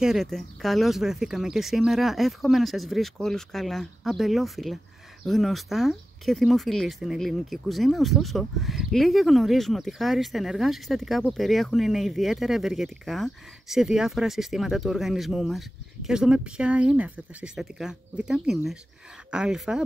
Χαίρετε, καλώς βρεθήκαμε και σήμερα εύχομαι να σας βρίσκω όλους καλά, αμπελόφιλα, γνωστά και δημοφιλή στην ελληνική κουζίνα, ωστόσο λίγοι γνωρίζουν ότι χάρη στα ενεργά συστατικά που περιέχουν είναι ιδιαίτερα ευεργετικά σε διάφορα συστήματα του οργανισμού μας. Και ας δούμε ποια είναι αυτά τα συστατικά. Βιταμίνες. Α,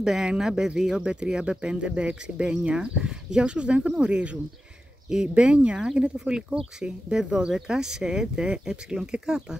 B1, B2, B3, B5, B6, B9, για όσους δεν γνωρίζουν. Η B9 είναι το φωλικόξι, B12, C, D, ε και K.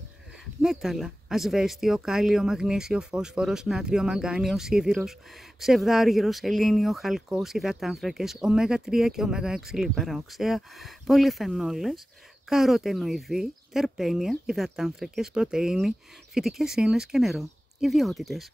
Μέταλλα, ασβέστιο, κάλιο, μαγνήσιο, φόσφορος, νάτριο, μαγκάνιο, σίδηρος, ψευδάργυρος, σελήνιο, χαλκός, υδατάνθρακες, ω3 και ω6 λιπαρά οξέα, πολυφενόλες, καροτενοειδή, τερπένια, υδατάνθρακες, πρωτεΐνη, φυτικές ίνες και νερό. Ιδιότητες.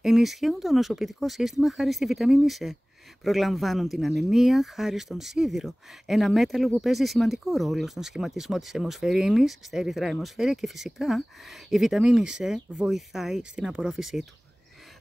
Ενισχύουν το νοσοποιητικό σύστημα χάρη στη βιταμίνη C. Προλαμβάνουν την ανεμία χάρη στον σίδηρο, ένα μέταλλο που παίζει σημαντικό ρόλο στον σχηματισμό της αιμοσφαιρίνης, στα ερυθρά αιμοσφαίρια και φυσικά η βιταμίνη C βοηθάει στην απορρόφησή του.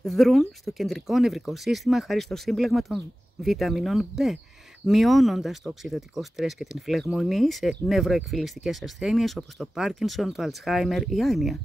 Δρούν στο κεντρικό νευρικό σύστημα χάρη στο σύμπλεγμα των βιταμινών B, μειώνοντας το οξυδοτικό στρες και την φλεγμονή σε νευροεκφυλιστικές ασθένειες όπως το Πάρκινσον, το Αλτσχάιμερ ή Άνια.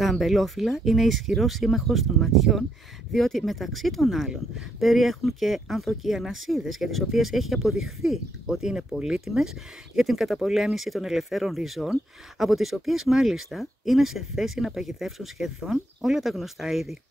Τα αμπελόφυλλα είναι ισχυρό σύμμαχος των ματιών, διότι μεταξύ των άλλων περιέχουν και ανθοκιανασίδες, για τις οποίες έχει αποδειχθεί ότι είναι πολύτιμες για την καταπολέμηση των ελευθέρων ριζών, από τις οποίες μάλιστα είναι σε θέση να παγιδεύσουν σχεδόν όλα τα γνωστά είδη.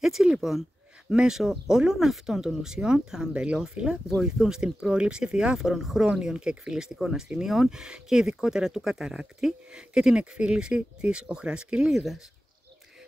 Έτσι λοιπόν, Μέσω όλων αυτών των ουσιών, τα αμπελόφυλλα βοηθούν στην πρόληψη διάφορων χρόνιων και εκφυλιστικών ασθενειών και ειδικότερα του καταράκτη και την εκφύλιση της οχράς κοιλίδας.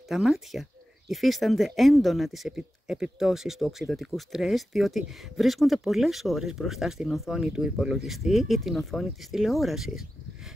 Τα μάτια υφίστανται έντονα τις επιπτώσεις του οξυδοτικού στρες, διότι βρίσκονται πολλές ώρες μπροστά στην οθόνη του υπολογιστή ή την οθόνη της τηλεόρασης,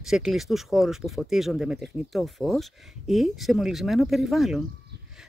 σε κλειστούς χώρους που φωτίζονται με τεχνητό φως ή σε μολυσμένο περιβάλλον.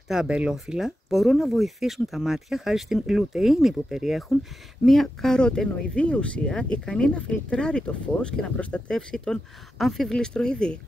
Τα αμπελόφυλλα μπορούν να βοηθήσουν τα μάτια χάρη στην λουτεΐνη που περιέχουν μια καροτενοειδή ουσία ικανή να φιλτράρει το φως και να προστατεύσει τον αμφιβληστροειδή.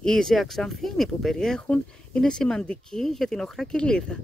Η ζεαξανθίνη που περιέχουν είναι σημαντική για την οχρά κοιλίδα.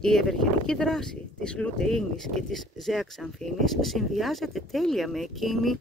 Η ευεργενική δράση της λουτεΐνης και της ζεαξανθίνης συνδυάζεται τέλεια με εκείνη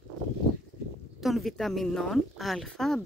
των βιταμινών Α,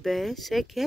B, C και Ε,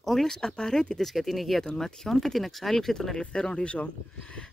όλες απαραίτητες για την υγεία των ματιών και την εξάλληψη των ελευθέρων ριζών.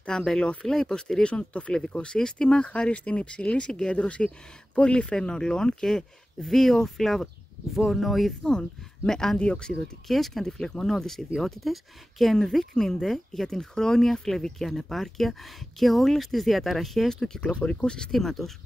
Τα αμπελόφυλλα υποστηρίζουν το φλεβικό σύστημα χάρη στην υψηλή συγκέντρωση πολυφενολών και βιοφλαβονοειδών με αντιοξυδοτικές και αντιφλεγμονώδεις ιδιότητες και ενδείκνυνται για την χρόνια φλεβική ανεπάρκεια και όλες τις διαταραχές του κυκλοφορικού συστήματος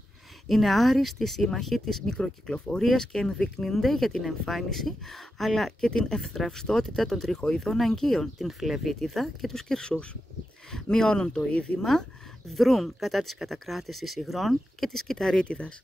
είναι άριστη σύμμαχη της μικροκυκλοφορίας και ενδεικνύονται για την εμφάνιση αλλά και την ευθραυστότητα των τριχοειδών αγκίων, την φλεβίτιδα και τους κυρσούς. Μειώνουν το είδημα, δρούν κατά της κατακράτησης υγρών και της κυταρίτιδας.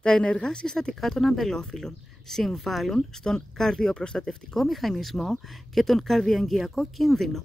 Τα ενεργά συστατικά των αμπελόφυλων συμβάλλουν στον καρδιοπροστατευτικό μηχανισμό και τον καρδιαγγειακό κίνδυνο.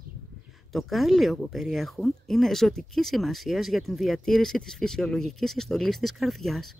Το κάλιο που περιέχουν είναι ζωτική σημασίας για την διατήρηση της φυσιολογικής ιστολής της καρδιάς.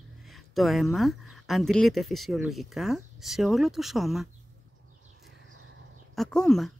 Το αίμα αντιλείται φυσιολογικά σε όλο το σώμα. Ακόμα,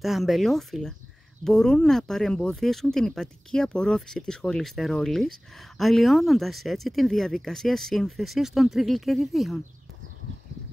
τα αμπελόφυλλα μπορούν να παρεμποδίσουν την υπατική απορρόφηση της χολυστερόλης, αλλοιώνοντας έτσι την διαδικασία σύνθεσης των τριγλικεριδίων.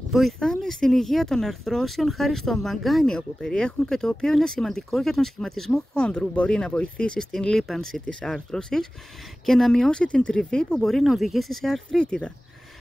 Βοηθάνε στην υγεία των αρθρώσεων χάρη στο μαγκάνιο που περιέχουν και το οποίο είναι σημαντικό για τον σχηματισμό χόνδρου. Μπορεί να βοηθήσει στην λίπανση της άρθρωσης και να μειώσει την τριβή που μπορεί να οδηγήσει σε αρθρίτιδα.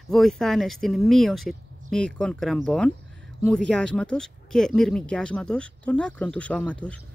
Βοηθάνε στην μείωση μυϊκών κραμπών, μουδιάσματος και μυρμηγκιάσματος των άκρων του σώματος.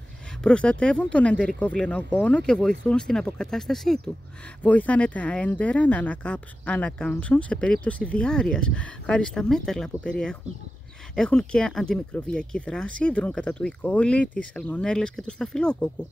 Προστατεύουν τον εντερικό βλενογόνο και βοηθούν στην αποκατάστασή του. Βοηθάνε τα έντερα να ανακάμψουν σε περίπτωση διάρειας, χάρη στα μέταλλα που περιέχουν. Έχουν και αντιμικροβιακή δράση, δρούν κατά του οικόλη, τις σαλμονέλες και του σταφυλόκοκου.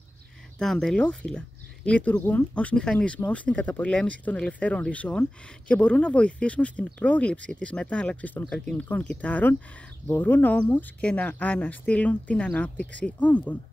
Τα αμπελόφυλλα λειτουργούν ως μηχανισμό στην καταπολέμηση των ελευθέρων ριζών και μπορούν να βοηθήσουν στην πρόληψη της μετάλλαξης των καρκινικών κυτάρων, μπορούν όμως και να αναστείλουν την ανάπτυξη όγκων.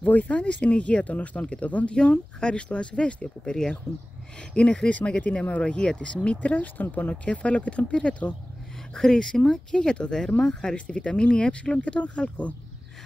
Βοηθάνε στην υγεία των οστών και των δοντιών χάρη στο ασβέστιο που περιέχουν. Είναι χρήσιμα για την αιμορραγία της μήτρας, τον πονοκέφαλο και τον πυρετό. Χρήσιμα και για το δέρμα χάρη στη βιταμίνη ε και τον χαλκό.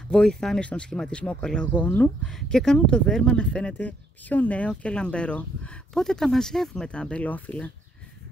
Βοηθάνε στον σχηματισμό καλαγόνου και κάνουν το δέρμα να φαίνεται πιο νέο και λαμπερό. Πότε τα μαζεύουμε τα αμπελόφυλλα;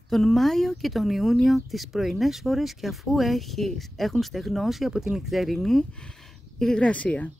τον Μάιο και τον Ιούνιο τις πρωινές ώρες και αφού έχεις, έχουν στεγνώσει από την νυχτερινή υγρασία.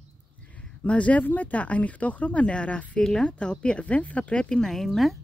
Μαζεύουμε τα ανοιχτόχρωμα νεαρά φύλλα, τα οποία δεν θα πρέπει να είναι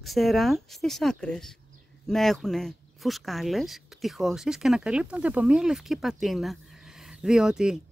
ξερά στις άκρες. Να έχουν φουσκάλες, πτυχώσεις και να καλύπτονται από μία λευκή πατίνα. Διότι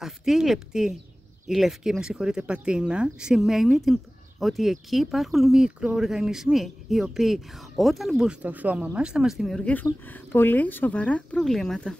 αυτή η λεπτή, η λευκή με συγχωρείτε πατίνα, σημαίνει την, ότι εκεί υπάρχουν μικροοργανισμοί οι οποίοι όταν μπουν στο σώμα μας θα μας δημιουργήσουν πολύ σοβαρά προβλήματα.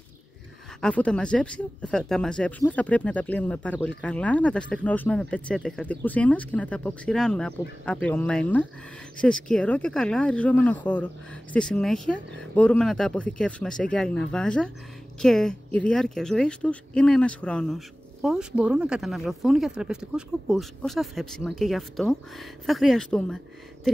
Αφού τα, μαζέψει, θα, τα μαζέψουμε θα πρέπει να τα πλύνουμε πάρα πολύ καλά, να τα στεγνώσουμε με πετσέτα χαρτί κουζίνας και να τα αποξηράνουμε από, απλωμένα σε σκιερό και καλά αριζόμενο χώρο. Στη συνέχεια μπορούμε να τα αποθηκεύσουμε σε γυάλινα βάζα και η διάρκεια ζωής τους είναι ένας χρόνος. Πώς μπορούν να καταναλωθούν για θεραπευτικούς σκοπούς; Ως αφέψιμα και γι' αυτό θα χρειαστούμε 30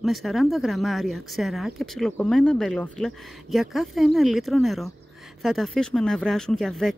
με 40 γραμμάρια ξερά και ψιλοκομμένα μπελόφυλλα για κάθε ένα λίτρο νερό θα τα αφήσουμε να βράσουν για 10-15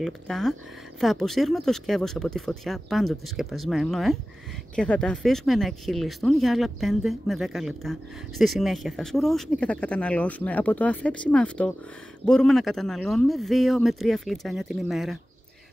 λεπτά, θα αποσύρουμε το σκεύος από τη φωτιά, πάντοτε σκεπασμένο, ε, και θα τα αφήσουμε να εκχυλιστούν για άλλα 5 με 10 λεπτά. Στη συνέχεια θα σουρώσουμε και θα καταναλώσουμε. Από το αφέψιμα αυτό μπορούμε να καταναλώνουμε 2 με 3 φλιτζάνια την ημέρα.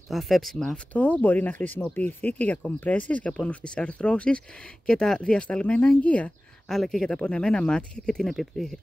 Το αφέψιμα αυτό μπορεί να χρησιμοποιηθεί και για κομπρέσεις, για πόνους της αρθρώσης και τα διασταλμένα αγγεία αλλά και για τα πονεμένα μάτια και την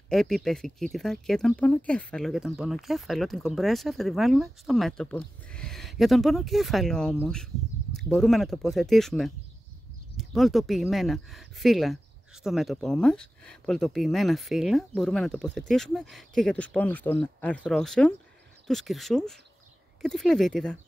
επιπεφικήτιδα και τον πονοκέφαλο. Για τον πονοκέφαλο την κομπρέσα θα τη βάλουμε στο μέτωπο. Για τον πονοκέφαλο όμως μπορούμε να τοποθετήσουμε βολτοποιημένα φύλλα στο μέτωπό μας, πολτοποιημένα φύλλα μπορούμε να τοποθετήσουμε και για τους πόνους των αρθρώσεων, τους κυρσούς και τη φλεβίτιδα.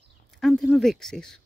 Αν την δείξεις.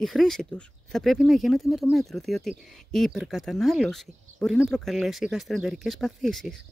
Η χρήση τους θα πρέπει να γίνεται με το μέτρο, διότι η υπερκατανάλωση μπορεί να προκαλέσει γαστρεντερικές παθήσεις.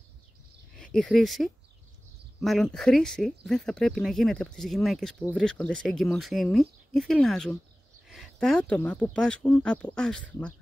Η χρήση, μάλλον χρήση, δεν θα πρέπει να γίνεται από τις γυναίκες που βρίσκονται σε εγκυμοσύνη ή θυλάζουν. Τα άτομα που πάσχουν από άσθμα,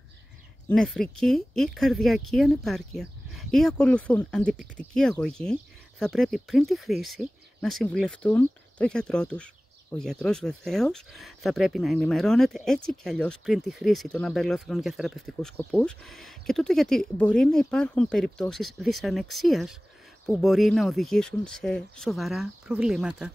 νεφρική ή καρδιακή ανεπάρκεια ή ακολουθούν αντιπικτική αγωγή, θα πρέπει πριν τη χρήση να συμβουλευτούν το γιατρό τους. Ο γιατρός βεβαίως θα πρέπει να ενημερώνεται έτσι κι αλλιώς πριν τη χρήση των αμπελόφυρων για θεραπευτικούς σκοπούς και τούτο γιατί μπορεί να υπάρχουν περιπτώσεις δυσανεξίας που μπορεί να οδηγήσουν σε σοβαρά προβλήματα.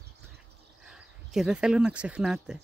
Και δεν θέλω να ξεχνάτε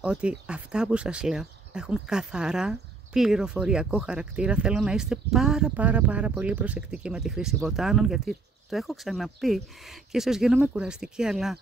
ότι αυτά που σας λέω έχουν καθαρά πληροφοριακό χαρακτήρα. Θέλω να είστε πάρα πάρα πάρα πολύ προσεκτικοί με τη χρήση βοτάνων γιατί το έχω ξαναπεί και ίσως γίνομαι κουραστική αλλά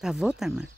τα βότανα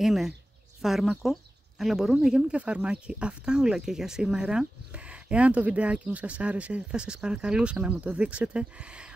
είναι φάρμακο, αλλά μπορούν να γίνουν και φαρμάκι. Αυτά όλα και για σήμερα. Εάν το βιντεάκι μου σας άρεσε, θα σας παρακαλούσα να μου το δείξετε.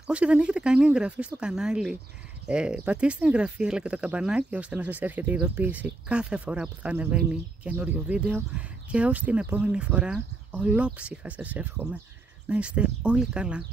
Όσοι δεν έχετε κάνει εγγραφή στο κανάλι, ε, πατήστε εγγραφή αλλά και το καμπανάκι ώστε να σας έρχεται η ειδοποίηση κάθε φορά που θα ανεβαίνει καινούριο βίντεο και ως την επόμενη φορά ολόψυχα σας εύχομαι να είστε όλοι καλά.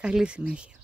Καλή συνέχεια.